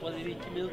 Poderia ter meu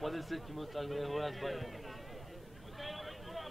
Pode ser que you must agree who has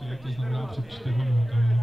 60. minutě, to znamená před 4 minutami,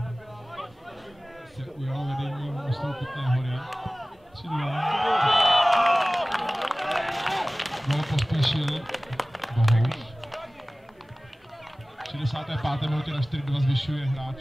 se ujalo vedení Mostu Kutné hory. 3-2. Gol pospíšil Bohouš. V 65. minutě na 4-2 zvyšuje hráč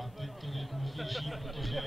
a teď to nejdůležitější, protože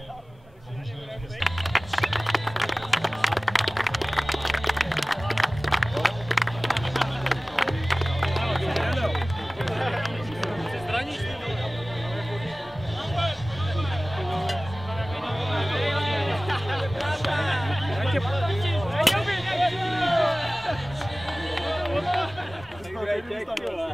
bohužel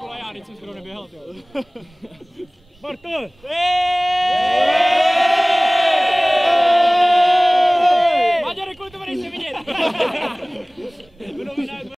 Vole, já teď jsem skoro neběhal, ty. Bartol! Eee!